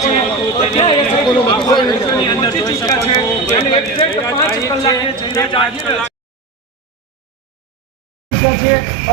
છે.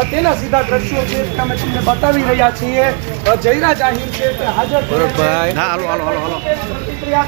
તેના સીધા દ્રશ્યો છે અમે તમને બતાવી રહ્યા છીએ. જયરાજ આહિર છે તે હાજર પ્રતિક્રિયા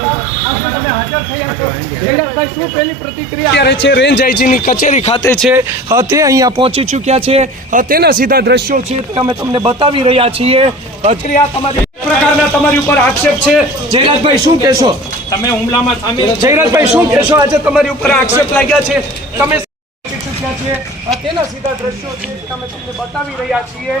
અત્યારે છે રેન્જ આઈજીની કચેરી ખાતે છે. તે અહીંયા પહોંચી ચૂક્યા છે. તેના સીધા દ્રશ્યો છે તે અમે તમને બતાવી રહ્યા છીએ. અ, આ તમારી પ્રકારના તમારી ઉપર આક્ષેપ છે. જયરાજભાઈ શું કહેશો? તમે હુમલામાં સામેલ જયરાજભાઈ શું કહેશો? આજે તમારી ઉપર આક્ષેપ લાગ્યા છે. તમે ચૂક્યા છે. તેના સીધા દ્રશ્યો છે તે તમને બતાવી રહ્યા છીએ.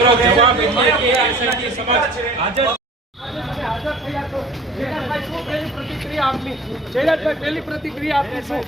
જવાબ એટલે કે સમાજ હાજર હાજર થયા છો. જયરાજભાઈ, શું પહેલી પ્રતિક્રિયા આપની? જયરાજભાઈ, પહેલી પ્રતિક્રિયા આપની શું?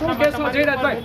શું કહેશો, જયરાજભાઈ?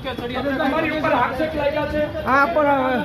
તમારી ઉપર આક્ષેપ લાગ્યા છે.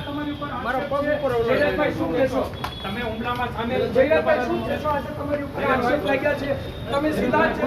તમારી ઉપર મારો પગ ઉપર જયરાજભાઈ, શું કહેશો? તમે હુમલામાં સામેલ જયરાજભાઈ, શું કહેશો? આજે તમારી ઉપર આક્ષેપ લાગ્યા છે. તમે સીધા જ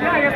જયરાજ